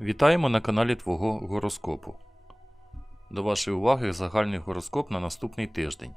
Вітаємо на каналі Твого гороскопу. До вашої уваги загальний гороскоп на наступний тиждень,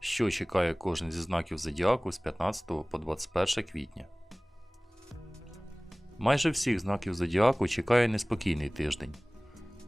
що чекає кожен зі знаків зодіаку з 15 по 21 квітня. Майже всіх знаків зодіаку чекає неспокійний тиждень.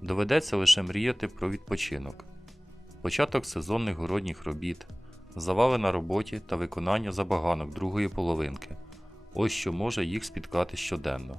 Доведеться лише мріяти про відпочинок, початок сезонних городніх робіт, завали на роботі та виконання забаганок другої половинки. Ось що може їх спіткати щоденно.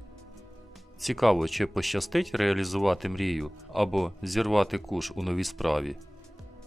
Цікаво, чи пощастить реалізувати мрію або зірвати куш у новій справі.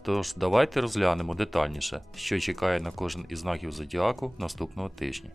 Тож давайте розглянемо детальніше, що чекає на кожен із знаків зодіаку наступного тижня.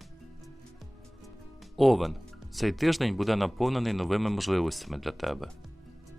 Овен. Цей тиждень буде наповнений новими можливостями для тебе.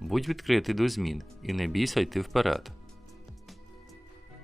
Будь відкритий до змін і не бійся йти вперед.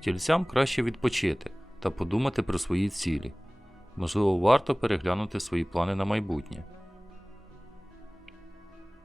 Тільцям краще відпочити та подумати про свої цілі. Можливо, варто переглянути свої плани на майбутнє.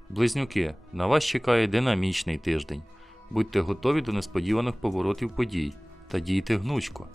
Близнюки, на вас чекає динамічний тиждень. Будьте готові до несподіваних поворотів подій та дійте гнучко.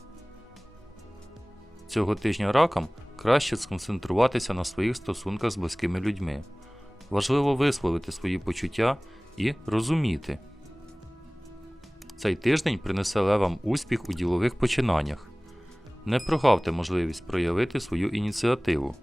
Цього тижня ракам краще сконцентруватися на своїх стосунках з близькими людьми. Важливо висловити свої почуття і розуміти. Цей тиждень принесе левам успіх у ділових починаннях. Не прогавте можливість проявити свою ініціативу.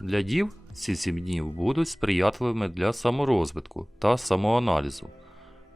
Для дів ці сім днів будуть сприятливими для саморозвитку та самоаналізу.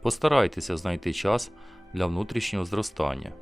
Постарайтеся знайти час для внутрішнього зростання.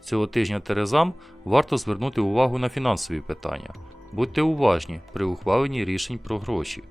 Цього тижня Терезам варто звернути увагу на фінансові питання. Будьте уважні при ухваленні рішень про гроші.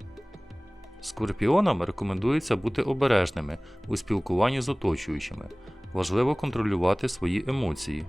Скорпіонам рекомендується бути обережними у спілкуванні з оточуючими. Важливо контролювати свої емоції.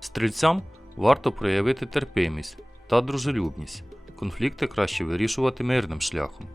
Стрільцям варто проявити терпимість та дружелюбність. Конфлікти краще вирішувати мирним шляхом.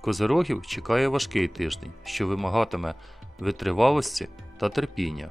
Козирогів чекає важкий тиждень, що вимагатиме витривалості та терпіння.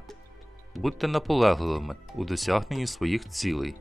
Будьте наполегливими у досягненні своїх цілей.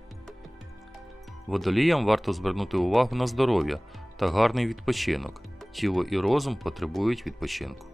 Водоліям варто звернути увагу на здоров'я та гарний відпочинок. Тіло і розум потребують відпочинку.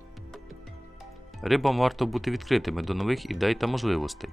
Рибам варто бути відкритими до нових ідей та можливостей.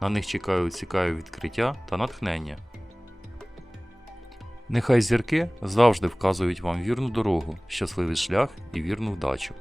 На них чекають цікаві відкриття та натхнення. Нехай зірки завжди вказують вам вірну дорогу, щасливий шлях і вірну вдачу.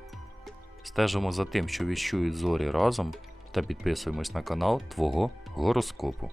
Стежимо за тим, що віщують зорі разом, та підписуємось на канал Твого гороскопу.